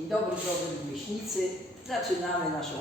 Dzień dobry, dobry myślnicy. Zaczynamy naszą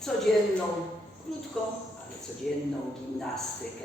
codzienną, krótką, ale codzienną gimnastykę.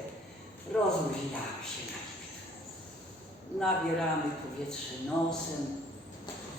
Rozluźniamy się najpierw. Nabieramy powietrze nosem,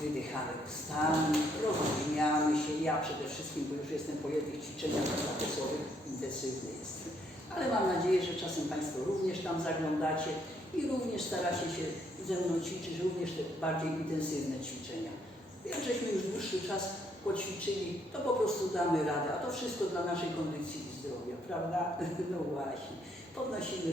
wydychamy ustami, rozluźniamy się. Ja przede wszystkim, bo już jestem po jednych ćwiczeniach zapisowych, intensywny jestem. Ale mam nadzieję, że czasem Państwo również tam zaglądacie i również staracie się ze mną ćwiczyć również te bardziej intensywne ćwiczenia. Jak żeśmy już dłuższy czas poćwiczyli, to po prostu damy radę, a to wszystko dla naszej kondycji i zdrowia, prawda? No właśnie. Podnosimy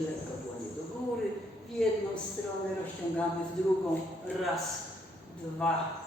lekko dłonie do góry, w jedną stronę rozciągamy, w drugą. Raz, dwa,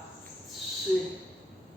trzy,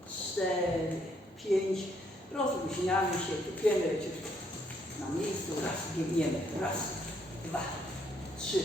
cztery, pięć. Rozluźniamy się, tupiemy leciutko na miejscu, raz, biegniemy, raz, dwa, trzy,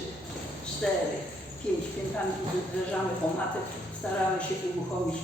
cztery, pięć. Piętami uderzamy o matę, staramy się uruchomić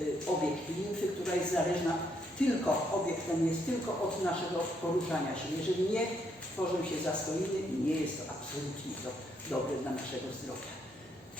y, obieg limfy, która jest zależna tylko, obiekt ten jest tylko od naszego poruszania się. Jeżeli nie, tworzą się zastoiny i nie jest to absolutnie to dobre dla naszego zdrowia.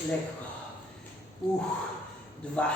Lekko. Uch, dwa,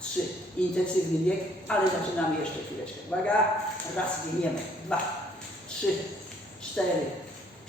trzy. Intensywny bieg, ale zaczynamy jeszcze chwileczkę. Uwaga, raz biegniemy, dwa, trzy, cztery,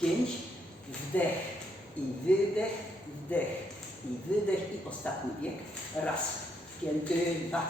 pięć. Wdech i wydech, wdech i wydech i ostatni bieg. Raz, pięty, dwa,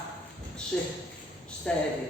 trzy, cztery,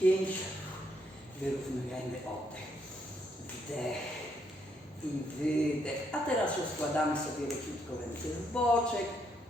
pięć. Wyrównujemy oddech. Wdech i wydech. A teraz rozkładamy sobie leciutko ręce w boczek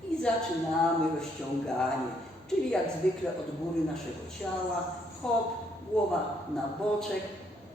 i zaczynamy rozciąganie. Czyli jak zwykle od góry naszego ciała. Hop, głowa na boczek,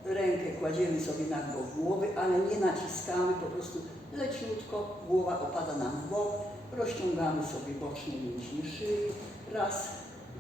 rękę kładziemy sobie na bok głowy, ale nie naciskamy, po prostu leciutko, głowa opada nam w bok, rozciągamy sobie boczne mięśnie szyi, raz,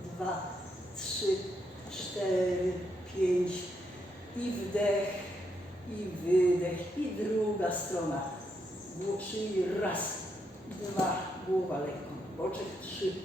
dwa, trzy, cztery, pięć. I wdech, i wydech, i druga strona, czyli raz, dwa, głowa lekko na boczek, trzy,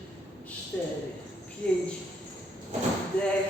cztery, pięć, wdech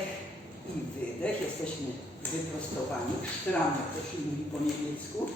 i wydech, jesteśmy wyprostowani, sztram, jak to się mówi po niemiecku.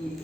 I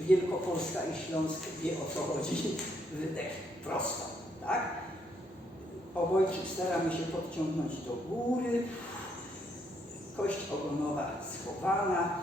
Wielkopolska i Śląsk wie o co chodzi, wydech prosto, tak? Obojczyk staramy się podciągnąć do góry, kość ogonowa schowana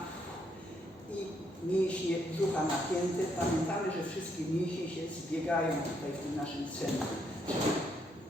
i mięśnie brzucha napięte. Pamiętamy, że wszystkie mięśnie się zbiegają tutaj w tym naszym centrum, czyli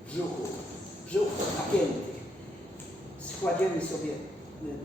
brzuchu, brzuch napięty. Składziemy sobie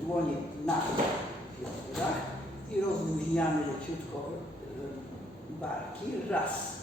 dłonie na biodrach rozluźniamy leciutko y, barki. Raz,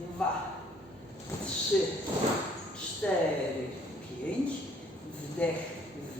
dwa, trzy, cztery, pięć. Wdech,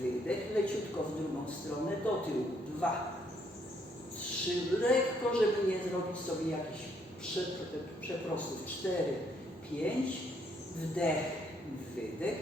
wydech. Leciutko w drugą stronę, do tyłu. Dwa, trzy. Lekko, żeby nie zrobić sobie jakichś prze- przeprostów. Cztery, pięć. Wdech, wydech.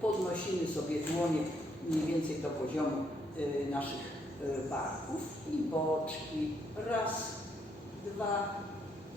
Podnosimy sobie dłonie mniej więcej do poziomu y, naszych barków i boczki. Raz, dwa,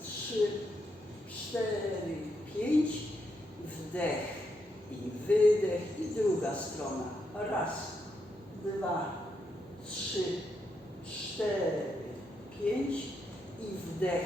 trzy, cztery, pięć. Wdech i wydech i druga strona. Raz, dwa, trzy, cztery, pięć i wdech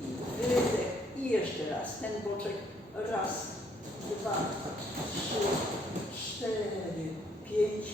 i wydech i jeszcze raz ten boczek. Raz, dwa, trzy, cztery, pięć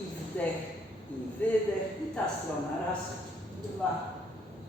i wdech i wydech i ta strona. Raz, dwa,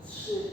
trzy,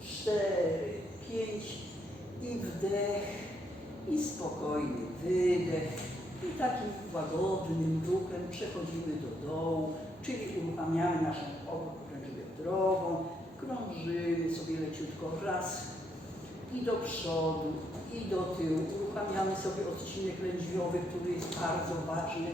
cztery, pięć i wdech i spokojny wydech. I takim łagodnym ruchem przechodzimy do dołu, czyli uruchamiamy naszą obręcz biodrową, krążymy sobie leciutko raz i do przodu, i do tyłu. Uruchamiamy sobie odcinek lędźwiowy, który jest bardzo ważny,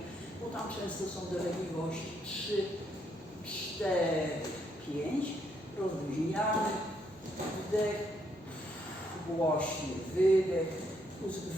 tam często są dolegliwości. Trzy, cztery, pięć. Rozluźniamy. Wdech, głośny wydech.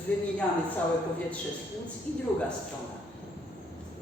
Wymieniamy całe powietrze z płuc i druga strona.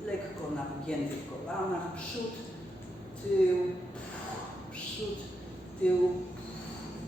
Lekko na wygiętych kolanach, przód, tył, przód, tył,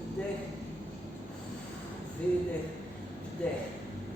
wdech, wydech, wdech,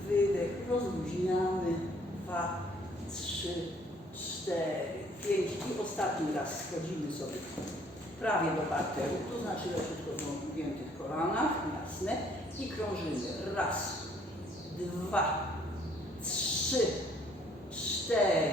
wydech, rozluźniamy, dwa, trzy, cztery, pięć i ostatni raz schodzimy sobie prawie do parteru, to znaczy leciutko w ugiętych kolanach, jasne, i krążymy. Raz, dwa, trzy, cztery,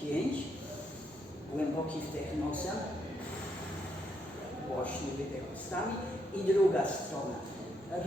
pięć. Głęboki wdech nosem. Głośny wydech ustami. I druga strona.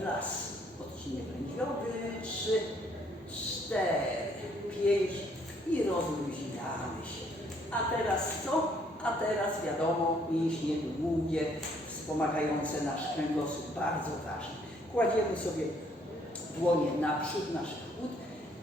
Raz. Odcinek lędźwiowy. Trzy, cztery, pięć. I rozluźniamy się. A teraz co? A teraz wiadomo, mięśnie długie, wspomagające nasz kręgosłup, bardzo ważne. Kładziemy sobie dłonie naprzód naszych ud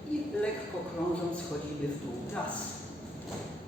i lekko krążąc schodzimy w dół. Raz,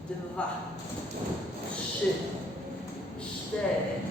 dwa, trzy, cztery,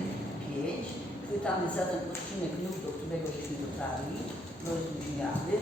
pięć. Chwytamy za ten odcinek nóg, do którego żeśmy dotarli. Rozluźniamy.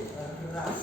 Raz,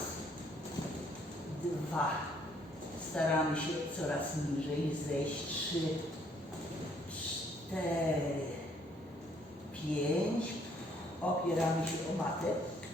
dwa. Staramy się coraz niżej zejść. Trzy, cztery, pięć. Opieramy się o matę,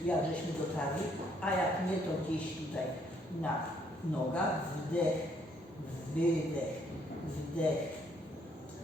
jak żeśmy dotarli, a jak nie, to gdzieś tutaj na nogach. Wdech, wydech, wdech,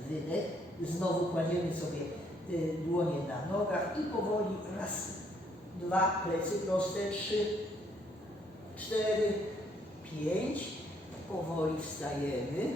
wydech. Znowu kładziemy sobie y, dłonie na nogach i powoli raz, dwa, plecy proste, trzy, cztery, pięć. Powoli wstajemy,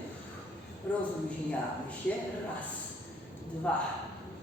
rozluźniamy się. Raz, dwa,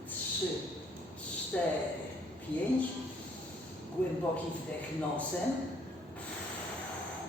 trzy, cztery, pięć. Głęboki wdech nosem,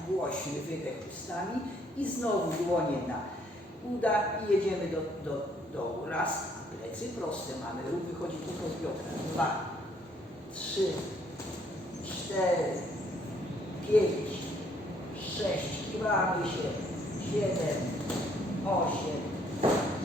głośny wydech ustami i znowu dłonie na uda i jedziemy do, do dołu. Raz, plecy proste mamy, ruch wychodzi tylko z biodra. Dwa, trzy, cztery, pięć, sześć, kiwamy się, siedem, osiem,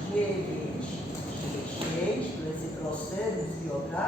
dziewięć, dziesięć, plecy proste, z biodra.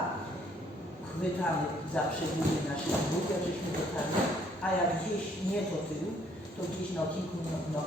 Chwytamy za przeguby naszych nóg, jak żeśmy dotarli, a jak gdzieś nie to tył, to gdzieś na kilku no, no,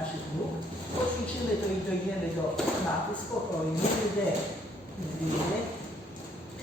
naszych nóg. Poćwiczymy to i dojdziemy do maty spokojnie, wydech, wydech.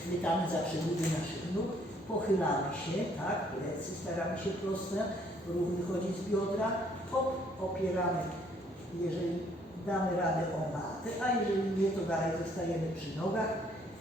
Chwytamy za przeguby naszych nóg, pochylamy się, tak, plecy staramy się proste, ruch wychodzi z biodra, hop, opieramy, jeżeli damy radę o matę, a jeżeli nie, to dalej zostajemy przy nogach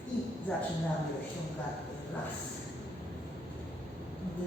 i zaczynamy rozciąganie. Raz,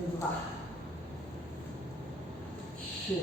dwa, trzy,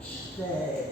cztery,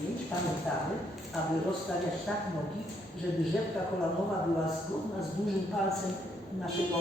pięć. Pamiętamy, aby rozstawiać tak nogi, żeby rzepka kolanowa była zgodna z dużym palcem naszego,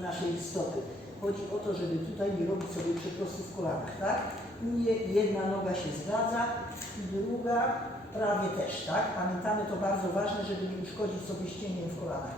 naszej stopy. Chodzi o to, żeby tutaj nie robić sobie przeprostów w kolanach, tak? Nie, jedna noga się zgadza, druga prawie też, tak? Pamiętamy, to bardzo ważne, żeby nie uszkodzić sobie ścięgiem w kolanach.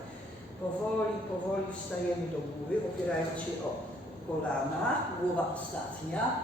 Powoli, powoli wstajemy do góry, opierając się o kolana, głowa ostatnia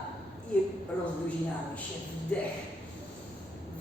i rozluźniamy się. Wdech,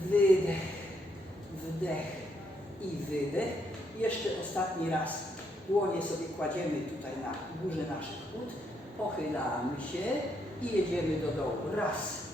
wydech, wdech i wydech. Jeszcze ostatni raz dłonie sobie kładziemy tutaj na górze naszych ud, pochylamy się i jedziemy do dołu. Raz,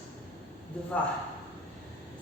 dwa,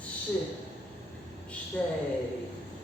trzy, cztery,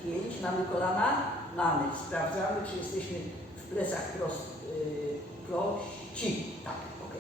pięć. Mamy kolana? Mamy. Sprawdzamy, czy jesteśmy w plecach prost, yy, prości. Tak, ok.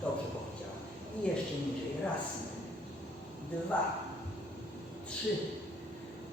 Dobrze powiedziałam. I jeszcze niżej. Raz, dwa, trzy,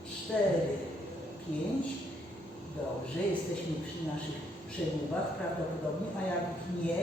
cztery, pięć. Dobrze, jesteśmy przy naszych przegubach prawdopodobnie, a jak nie,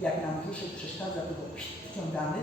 jak nam brzuszek przeszkadza, to go wciągamy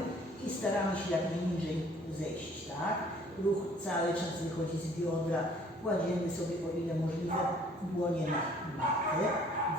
i staramy się jak najniżej zejść, tak? Ruch cały czas wychodzi z biodra, kładziemy sobie o ile możliwe dłonie na matę,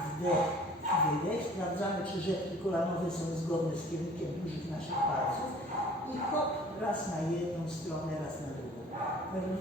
wdech, wydech, sprawdzamy czy rzepki kolanowe są zgodne z kierunkiem dużych naszych palców. I hop, raz na jedną stronę, raz na drugą.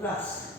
Raz,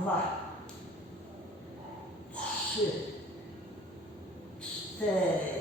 dwa, trzy, cztery,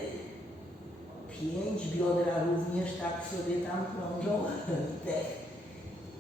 pięć, biodra również tak sobie tam krążą, wdech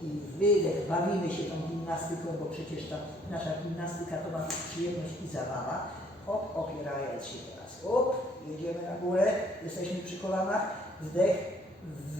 i wydech. Bawimy się tą gimnastyką, bo przecież ta nasza gimnastyka to ma przyjemność i zabawa. Hop, opierając się teraz. Hop, jedziemy na górę, jesteśmy przy kolanach, wdech,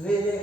wydech,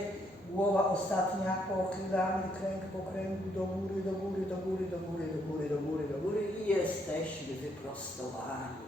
głowa ostatnia, pochylamy kręg po kręgu, do góry, do góry, do góry, do góry, do góry, do góry, do góry jesteśmy wyprostowani.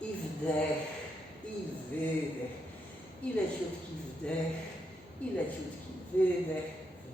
I wdech, i wydech, i leciutki wdech, i leciutki wydech,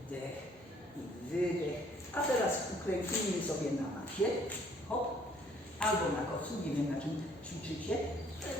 wdech i wydech. A teraz ukręcimy sobie na macie, hop, albo na kocu, nie wiem na czym ćwiczycie,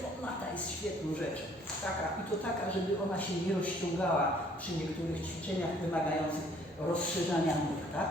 bo mata jest świetną rzeczą. Taka, I to taka, żeby ona się nie rozciągała przy niektórych ćwiczeniach wymagających rozszerzania nóg, tak?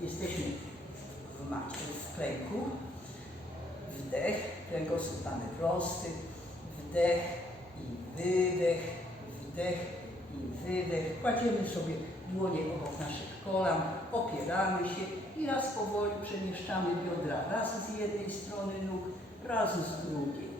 Jesteśmy macie, w klejku. Wdech, kręgosłup mamy prosty. Wdech i wydech, wdech i wydech. Kładziemy sobie dłonie obok naszych kolan, opieramy się i raz powoli przemieszczamy biodra. Raz z jednej strony nóg, raz z drugiej.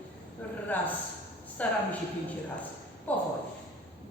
Raz. Staramy się pięć razy. Powoli.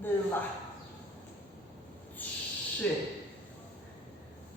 Dwa. Trzy.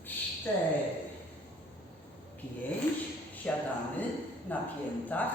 Cztery. Pięć. Siadamy na piętach.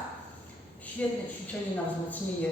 Świetne ćwiczenie na wzmocnienie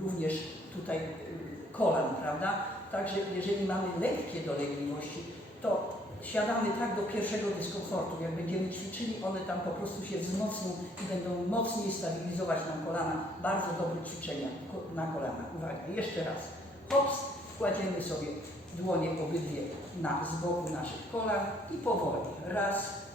również tutaj y, kolan, prawda? Także jeżeli mamy lekkie dolegliwości, to siadamy tak do pierwszego dyskomfortu. Jak będziemy ćwiczyli, one tam po prostu się wzmocnią i będą mocniej stabilizować nam kolana. Bardzo dobre ćwiczenia na kolana. Uwaga, jeszcze raz. Hops, kładziemy sobie dłonie obydwie na, z boku naszych kolan i powoli. Raz,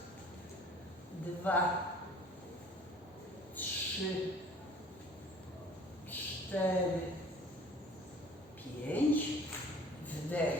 dwa, trzy, cztery, pięć. Wdech,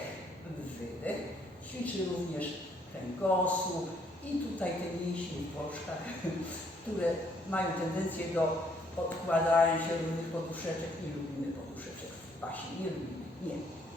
wydech. Ćwiczy również kręgosłup i tutaj te mięśnie w boczkach, które mają tendencję do odkładania się różnych poduszeczek i lubimy poduszeczek w pasie. Nie lubimy. Nie.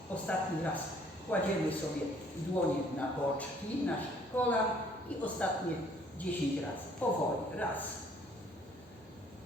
Ostatni raz kładziemy sobie dłonie na boczki naszych kolan i ostatnie 10 razy. Powoli. Raz,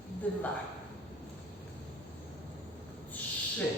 dwa, trzy,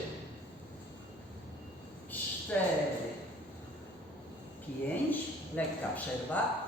cztery, pięć, lekka przerwa,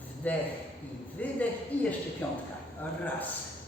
wdech i wydech. I jeszcze piątka. Raz,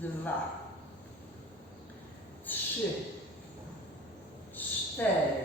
dwa, trzy, cztery,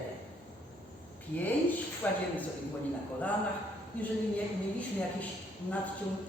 pięć. Kładziemy sobie dłonie na kolanach. Jeżeli mieliśmy jakiś nadciąg,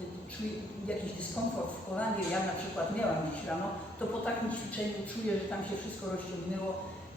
jakiś dyskomfort w kolanie, ja na przykład miałam dziś rano, to po takim ćwiczeniu czuję, że tam się wszystko rozciągnęło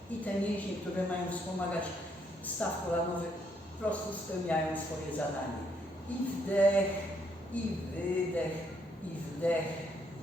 i te mięśnie, które mają wspomagać staw kolanowy, po prostu spełniają swoje zadanie. I wdech, i wydech, i wdech,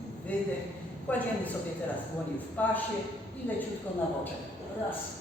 i wydech. Kładziemy sobie teraz dłonie w pasie i leciutko na boczek. Raz,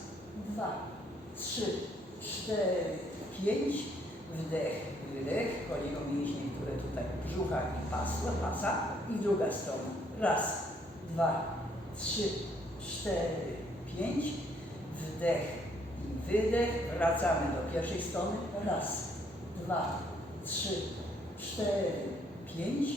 dwa, trzy, cztery, pięć. Wdech, wydech. Chodzi o mięśnie, które tutaj brzucha i pasła, pasa. I druga strona. Raz, dwa, trzy, cztery, pięć. Wdech i wydech. Wracamy do pierwszej strony. Raz, dwa, trzy, cztery, pięć.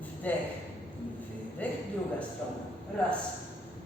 Wdech i wydech. Druga strona. Raz,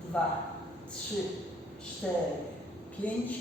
dwa, trzy, cztery, pięć.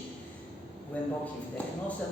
Głęboki wdech nosem.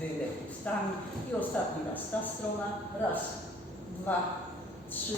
Wydech ustami. I ostatni raz ta strona. Raz, dwa, trzy,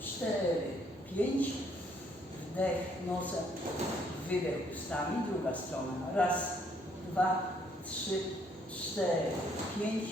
cztery, pięć. Wdech nosem. Wydech ustami. Druga strona. Raz, dwa, trzy, cztery, pięć.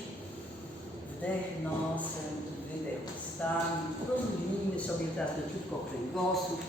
Wdech nosem, wydech ustami. Rozluźnijmy sobie teraz leciutko kręgosłup.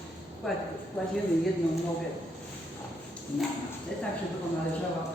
Kład- Kładziemy jedną nogę na matę, tak żeby ona leżała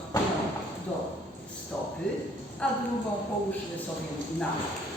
do stopy, a drugą połóżmy sobie na,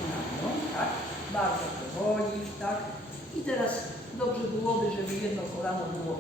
na nią, tak? Bardzo powoli, tak? I teraz dobrze byłoby, żeby jedno kolano było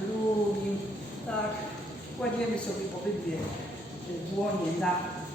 drugim, tak? Kładziemy sobie obydwie y, dłonie na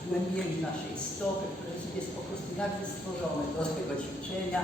głębieniu naszej stopy, które jest po prostu jakby stworzone do tego ćwiczenia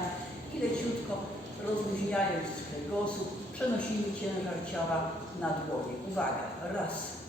i leciutko rozluźniając kręgosłup, przenosimy ciężar ciała na dłonie. Uwaga, raz,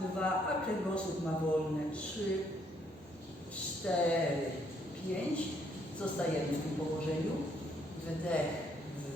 dwa, a kręgosłup ma wolne, trzy, cztery, pięć. Zostajemy w tym położeniu. Wdech,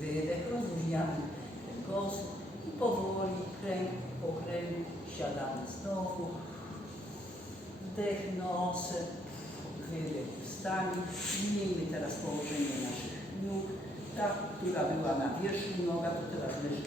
wydech, rozluźniamy kręgosłup i powoli kręg po kręgu siadamy znowu. Wdech nosem, wydech ustami. Zmieńmy teraz położenie naszych nóg. Ta, która była na wierzchu noga, to teraz leży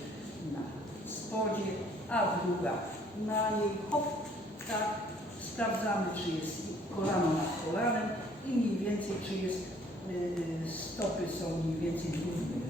na spodzie, a druga na niej. Hop, tak. Sprawdzamy, czy jest kolano nad kolanem i mniej więcej, czy jest, yy, stopy są mniej więcej w równej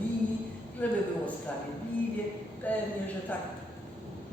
linii, żeby było sprawiedliwie. Pewnie, że tak.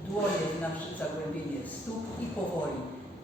Dłonie nasze zagłębienie stóp i powoli.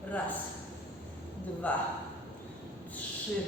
Raz, dwa, trzy,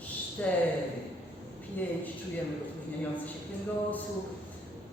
cztery, pięć. Czujemy rozluźniający się kręgosłup,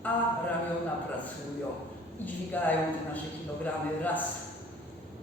a ramiona pracują i dźwigają te nasze kilogramy. Raz,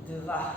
dwa,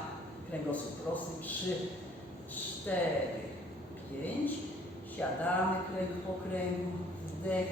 kręgosłup prosty, trzy, cztery, pięć. Siadamy kręg po kręgu, wdech,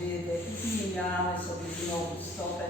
wydech i zmieniamy sobie znowu stopę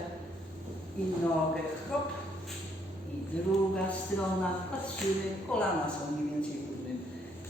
i nogę, hop. I druga strona, patrzymy, kolana są mniej więcej w, równym,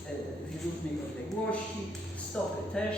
e, w równej odległości, stopy też.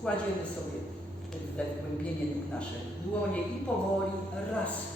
Kładziemy sobie w wgłębienie nóg nasze dłonie i powoli raz,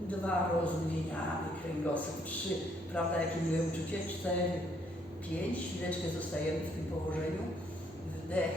dwa, rozluźniamy kręgosłup, trzy, prawda, jakie miłe uczucie, cztery, pięć, chwileczkę zostajemy w tym położeniu, wdech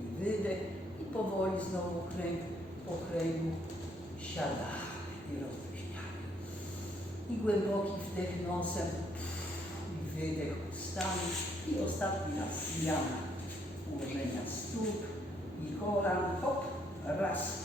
i wydech i powoli znowu kręg po kręgu siadamy i rozluźniamy. I głęboki wdech nosem. I wydech ustami. I ostatni raz zmiana ułożenia stóp i kolan, hop, raz,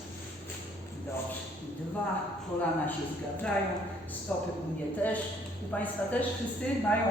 dobrze, I dwa, kolana się zgadzają, stopy u mnie też, u Państwa też wszyscy mają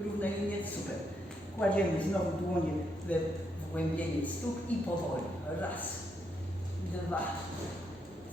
równe linie, super. Kładziemy znowu dłonie we wgłębienie stóp i powoli, raz, dwa,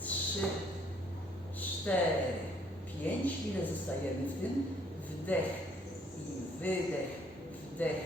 trzy, cztery, pięć, chwilę zostajemy w tym, wdech i wydech, wdech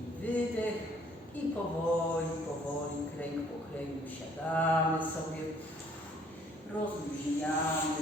i wydech i powoli, powoli, kręg po kręgu siadamy sobie, rozluźniamy,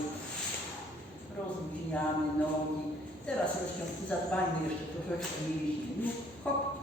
rozluźniamy nogi. Teraz rozciąg, zadbajmy jeszcze troszeczkę mięśni nóg, hop.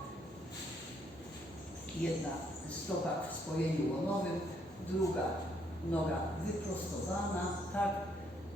Jedna stopa w spojeniu łonowym, druga noga wyprostowana, tak.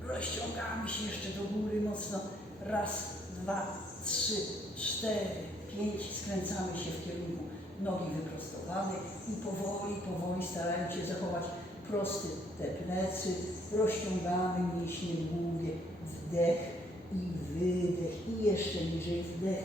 Rozciągamy się jeszcze do góry mocno. Raz, dwa, trzy, cztery, pięć. Skręcamy się w kierunku nogi wyprostowanej i powoli, powoli starając się zachować prosty te plecy. Rozciągamy mięśnie głowie. Wdech i wydech. I jeszcze niżej wdech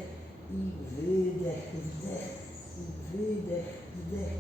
i wydech, wdech i wydech, wdech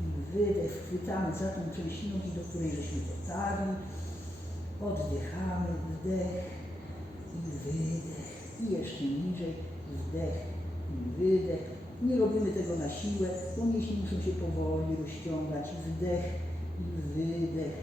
i wydech. Chwytamy za tą część nogi, do której żeśmy dotarli. Oddychamy, wdech i wydech. I jeszcze niżej, wdech i wydech. Nie robimy tego na siłę, bo mięśnie muszą się powoli rozciągać. Wdech i wydech,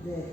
wdech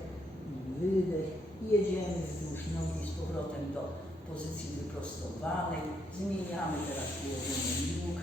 i wydech. I jedziemy wzdłuż nogi z powrotem do pozycji wyprostowanej. Zmieniamy teraz położenie nóg.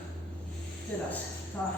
Teraz ta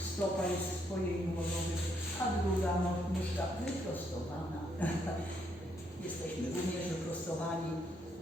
stopa jest w swojej łonowej, a druga no- nóżka wyprostowana. Jesteśmy również wyprostowani.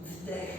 Wdech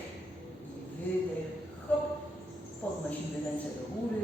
i wydech. Hop. Podnosimy ręce do góry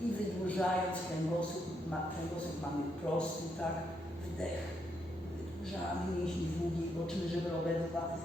i wydłużając kręgosłup, ma, kręgosłup mamy prosty, tak? Wdech. Wydłużamy mięśnie długie, boczne żebrowe dwa,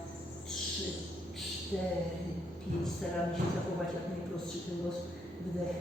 trzy, cztery, pięć. Staramy się zachować jak najprostszy kręgosłup. Wdech,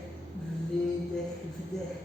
wydech, wdech,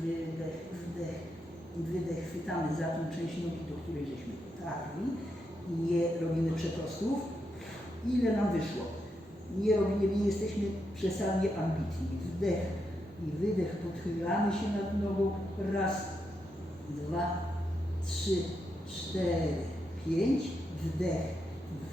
wydech, wdech wydech. Chwytamy za tą część nogi, do której żeśmy dotarli i je robimy przeprostów. Ile nam wyszło? Nie nie jesteśmy przesadnie ambitni. Wdech i wydech, podchylamy się nad nogą. Raz, dwa, trzy, cztery, pięć. Wdech,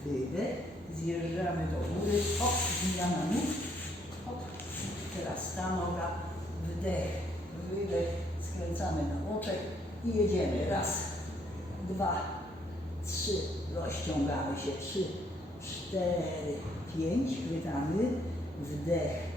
wydech. Zjeżdżamy do góry. Hop, zmiana nóg. Hop. Teraz ta noga. Wdech, wydech. Skręcamy na boczek i jedziemy. Raz, dwa, trzy. Rozciągamy się. Trzy, cztery, pięć. Chwytamy. Wdech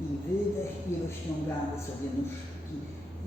i wydech i rozciągamy sobie nóżki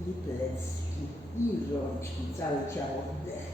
i plecki i rączki, całe ciało. Wdech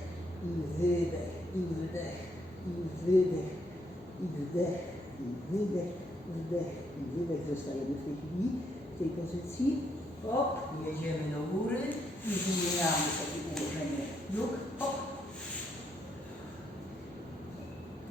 i wydech i wdech i wydech i wdech i wydech, wdech i wydech. Zostajemy w tej chwili w tej pozycji. Hop, jedziemy do góry i zmieniamy sobie ułożenie nóg. Hop.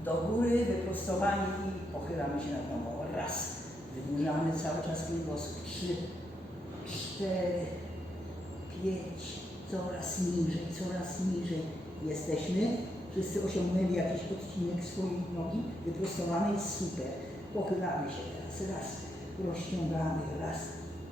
Do góry, wyprostowani i pochylamy się nad nogą. Raz. Wydłużamy cały czas kręgosłup. Trzy, cztery, pięć. Coraz niżej, coraz niżej. Jesteśmy. Wszyscy osiągnęli jakiś odcinek swojej nogi wyprostowanej. Super. Pochylamy się teraz. Raz. Rozciągamy. Raz,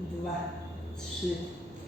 dwa, trzy,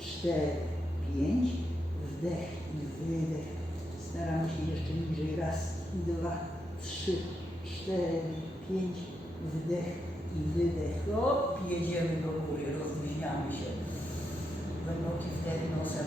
cztery, pięć. Wdech i wydech. Staramy się jeszcze niżej. Raz, dwa, trzy, cztery, pięć. Wdech i wydech. O, jedziemy do góry, rozluźniamy się. Głęboki wdech nosem,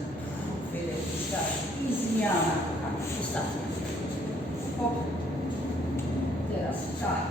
wydech wystarczy i zmiana, kochani, ostatnia. Hop. Teraz tak,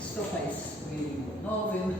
stopa jest w skojeniu nowym,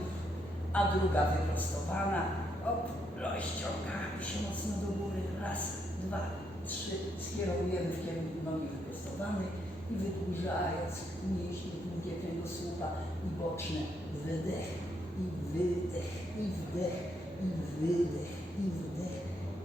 a druga wyprostowana. Hop, rozciągamy się mocno do góry. Raz, dwa, trzy. Skierowujemy w kierunku nogi wyprostowanej i wydłużając mięśnie długie kręgosłupa i boczne. Wydech i wydech i wdech i wydech i wdech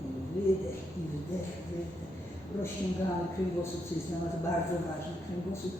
i wydech i wdech, wydech. Rozciągamy kręgosłup, co jest dla nas bardzo ważne. Kręgosłup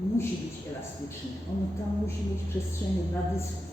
musi być elastyczny. On tam musi mieć przestrzenie dla dysków,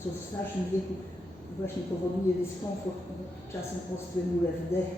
co w starszym wieku właśnie powoduje dyskomfort, czasem ostre mule, wdech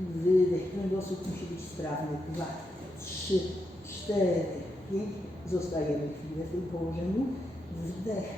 i wydech. Kręgosłup musi być sprawny. Dwa, trzy, cztery, pięć. Zostajemy chwilę w tym położeniu. Wdech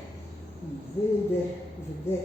i wydech, wdech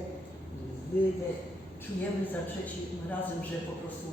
i wydech. Czujemy za trzecim razem, że po prostu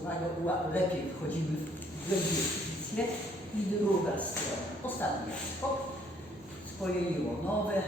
lepiej wchodzimy w głębiej pozycję. I druga strona. Ostatnia. Hop. Spojenie łonowe.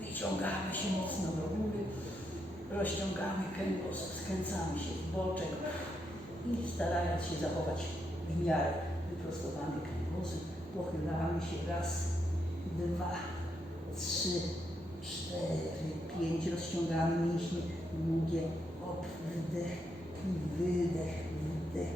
Wyciągamy się mocno do góry. Rozciągamy kręgosłup, skręcamy się w boczek i starając się zachować w miarę wyprostowany kręgosłup, pochylamy się raz, dwa, trzy, cztery, pięć. Rozciągamy mięśnie długie. Hop, wdech i wydech, wdech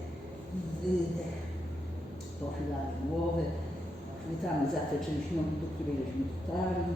i wydech. Pochylamy głowę, chwytamy za tę część nogi, do której żeśmy dotarli.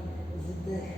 Wdech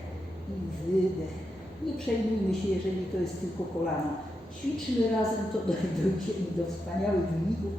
i wydech. Nie przejmujmy się, jeżeli to jest tylko kolano. Ćwiczmy razem, to dojdziemy do wspaniałych wyników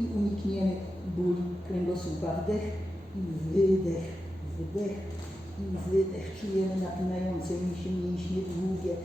i unikniemy bóli kręgosłupa. Wdech i wydech, wdech i wydech. Czujemy napinające mi się mięśnie długie,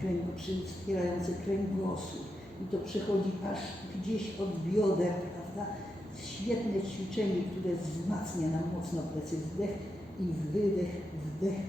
kręgu, wspierające kręgosłup. I to przechodzi aż gdzieś od bioder, prawda? Świetne ćwiczenie, które wzmacnia nam mocno plecy. Wdech i wydech, wdech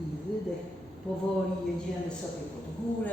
i wydech. Powoli jedziemy sobie pod górę,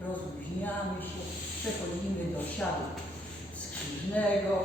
rozluźniamy się, przechodzimy do siadu skrzyżnego.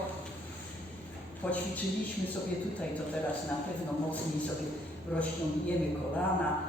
Poćwiczyliśmy sobie tutaj, to teraz na pewno mocniej sobie rozciągniemy kolana.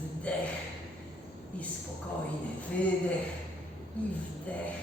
Wdech i spokojny wydech i wdech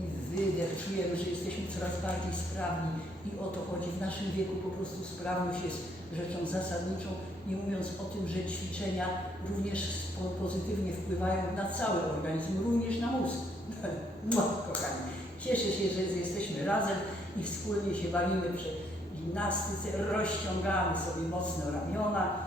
i wydech. Czujemy, że jesteśmy coraz bardziej sprawni i o to chodzi. W naszym wieku po prostu sprawność jest rzeczą zasadniczą, nie mówiąc o tym, że ćwiczenia również po- pozytywnie wpływają na cały organizm, również na mózg. No, kochani, cieszę się, że jesteśmy razem i wspólnie się bawimy przy gimnastyce, rozciągamy sobie mocno ramiona,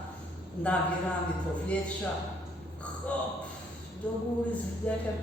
nabieramy powietrza, hop, do góry z wdechem.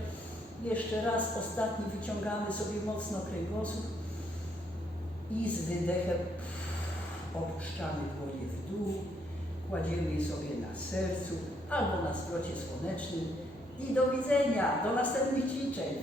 Jeszcze raz ostatni wyciągamy sobie mocno kręgosłup i z wydechem opuszczamy dłonie w dół, kładziemy je sobie na sercu albo na strocie słonecznym i do widzenia, do następnych ćwiczeń.